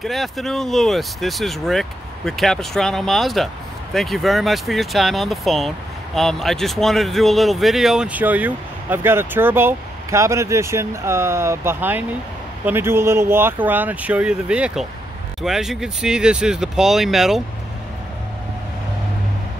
Good afternoon, Luis. This is Rick with Capistrano Mazda. Thank you very much for your time on the phone. Um, I just wanted to do a little video and show you. I've got a turbo carbon edition uh, behind me. Let me do a little walk around and show you the vehicle. So as you can see, this is the Polymetal.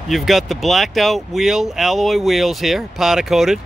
You've got the blacked out wheel, alloy wheels here, powder coated.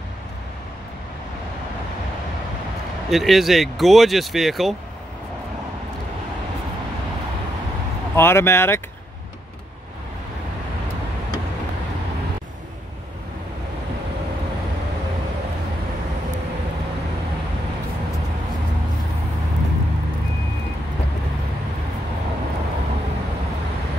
It is a gorgeous vehicle. Automatic.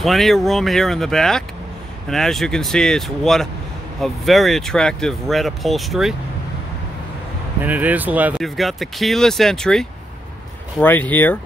Plenty of room here in the back. And as you can see, it's what a very attractive red upholstery. And it is leather. You've got the keyless entry right here.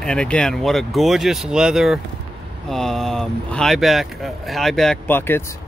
And again, what a gorgeous leather um, high back uh, high back buckets.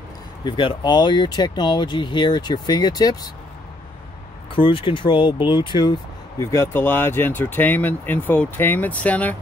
You've got all your technology here at your fingertips. Cruise control, Bluetooth. You've got the large entertainment infotainment center.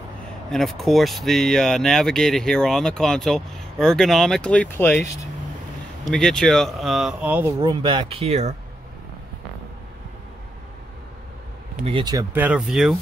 And of course the uh, navigator here on the console, ergonomically placed. Let me get you uh, all the room back here. Let me get you a better view.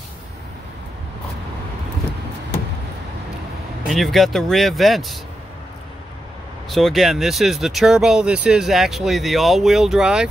And you've got the rear vents. So again, this is the turbo. This is actually the all-wheel drive.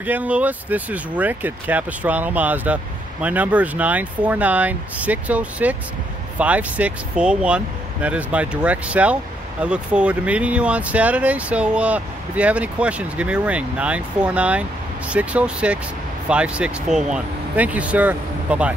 Again, Luis, this is Rick at Capistrano Mazda. My number is 949-606-5641. That is my direct cell. I look forward to meeting you on Saturday. So uh, if you have any questions, give me a ring. 949-606-5641. Thank you, sir. Bye-bye.